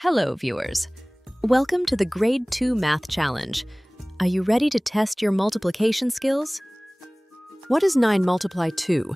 Hello, viewers. Welcome to the Grade 2 Math Challenge. Are you ready to test your multiplication skills? What does 9 multiply 2?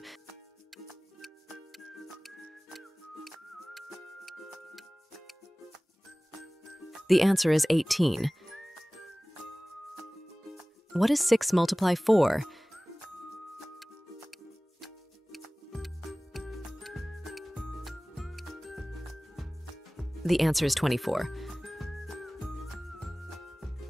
The answer is 18. What is 6 multiply 4? The answer is 24.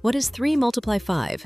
What is 3 multiply 5?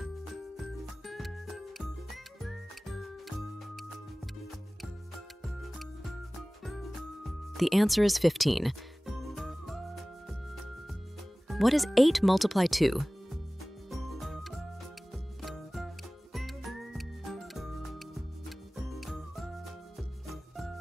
The answer is 15. What is 8 multiply 2?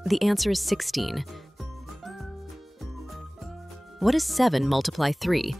The answer is 16. What is 7 multiply 3?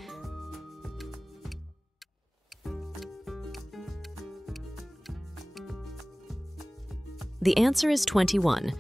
The answer is 21.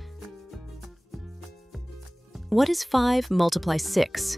What is 5 multiply 6?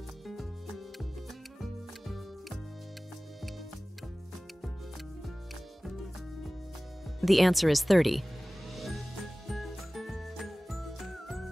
The answer is 30.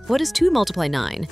What is 2 multiply 9?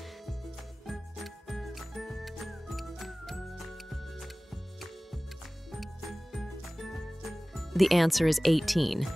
The answer is 18.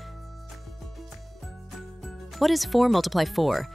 What is 4 multiply 4?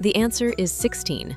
The answer is 16.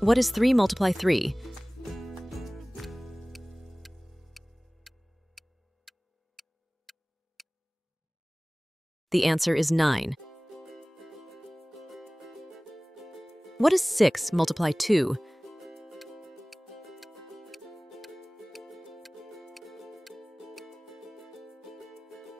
What is 3 multiply 3? The answer is 9. What is 6 multiply 2?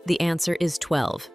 The answer is 12.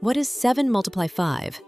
What is 7 multiply 5?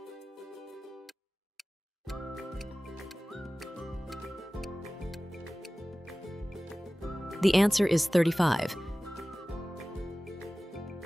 The answer is 35.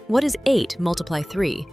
What is 8 multiply 3?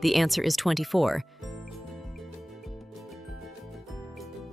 The answer is 24.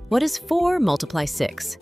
What is 4 multiply 6?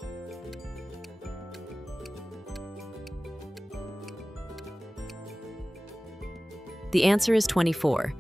The answer is 24.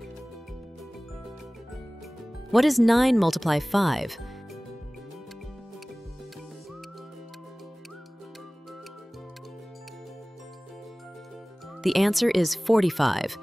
What is 9 multiply 5? The answer is 45.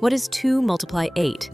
What is 2 multiply 8?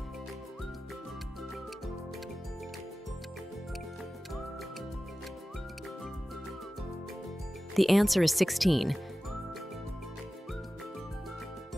The answer is 16.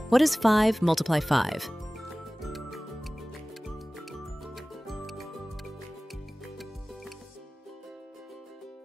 What is 5 multiply 5?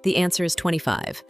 The answer is 25.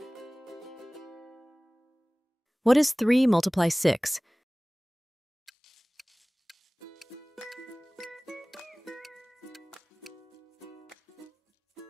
What is 3 multiply 6?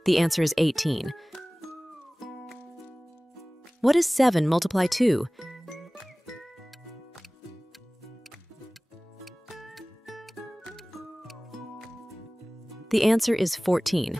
The answer is 18. What is 7 multiply 2? The answer is 14.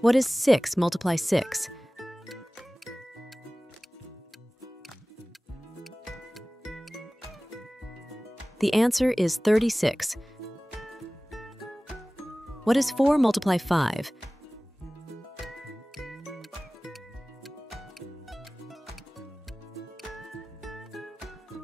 What is 6 multiply 6? The answer is 36. What is 4 multiply 5?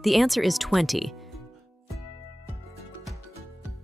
The answer is 20.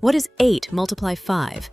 What is 8 multiply 5?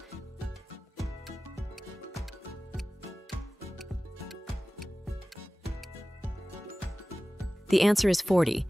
The answer is 40.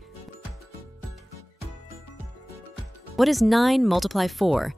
What is 9 multiply 4?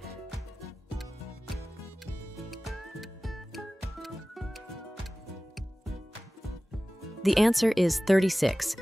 The answer is 36.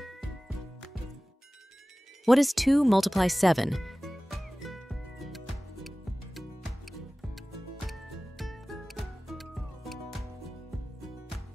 What is 2 multiply 7?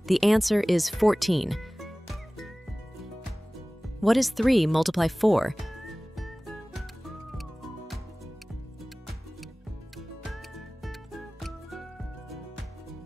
The answer is 14. What is 3 multiply 4?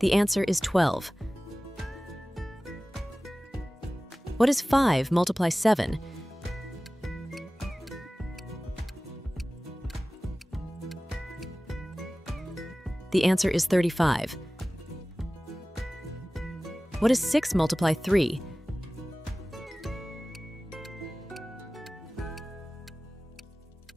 The answer is 12. What is 5 multiply 7? The answer is 35. What is 6 multiply 3?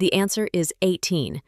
The answer is 18.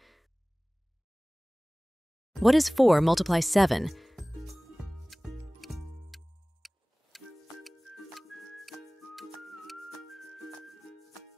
What is 4 multiply 7?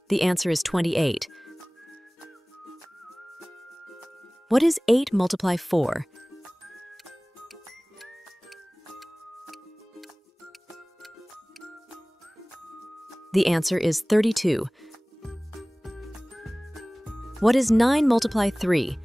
The answer is 28. What is 8 multiply 4? The answer is 32. What is 9 multiply 3?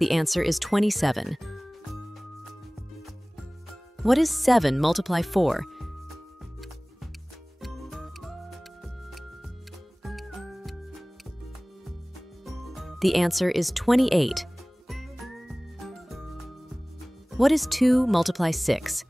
The answer is 27. What is 7 multiply 4? The answer is 28. What is 2 multiply 6?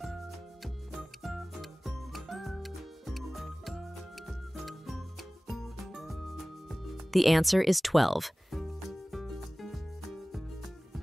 The answer is 12.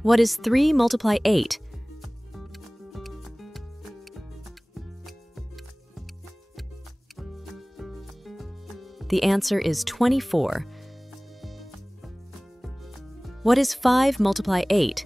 What is 3 multiply 8? The answer is 24. What is 5 multiply 8?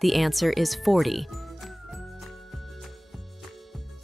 The answer is 40.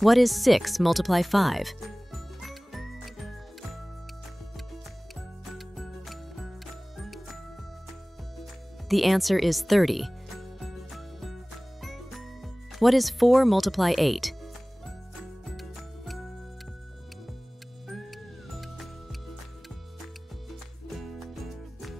What is 6 multiply 5? The answer is 30. What is 4 multiply 8?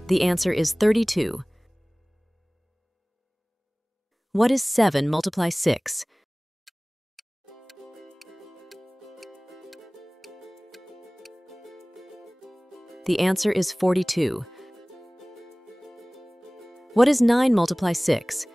The answer is 32. What is 7 multiply 6? The answer is 42. What is 9 multiply 6?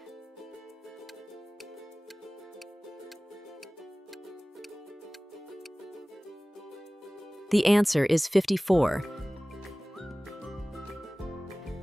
The answer is 54.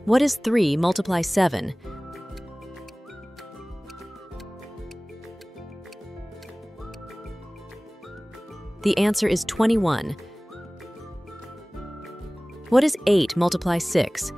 What is 3 multiply 7? The answer is 21. What is 8 multiply 6?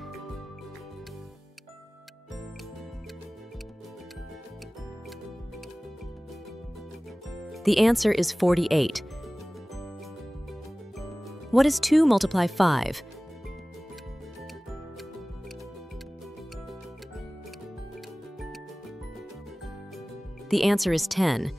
The answer is 48. What is 2 multiply 5? The answer is 10.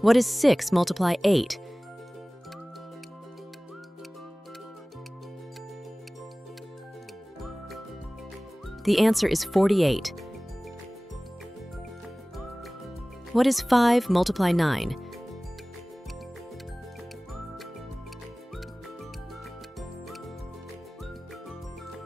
What is 6 multiply 8? The answer is 48. What is 5 multiply 9?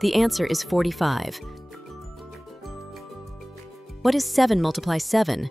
The answer is 45. What is 7 multiply 7?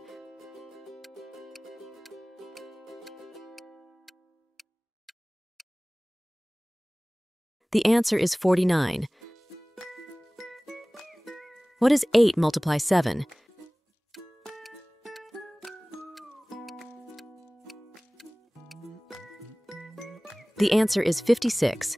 The answer is 49. What is 8 multiply 7? The answer is 56.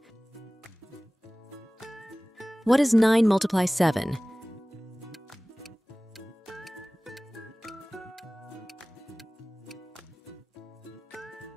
What is 9 multiply 7?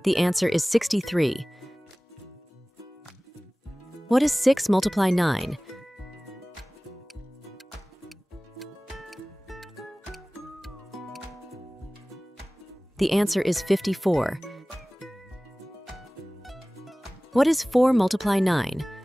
The answer is 63. What is 6 multiply 9? The answer is 54. What is 4 multiply 9?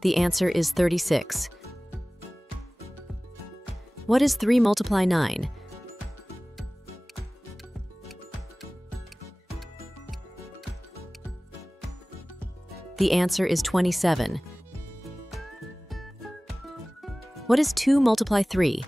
The answer is 36. What is 3 multiply 9? The answer is 27. What is 2 multiply 3?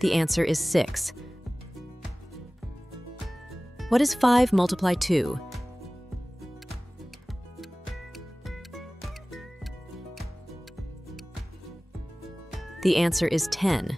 The answer is 6. What is 5 multiply 2? The answer is 10.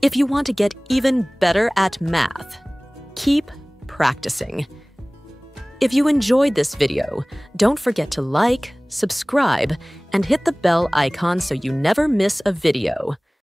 If you want to get even better at math, keep practicing. If you enjoyed this video, don't forget to like, subscribe, and hit the bell icon so you never miss a video.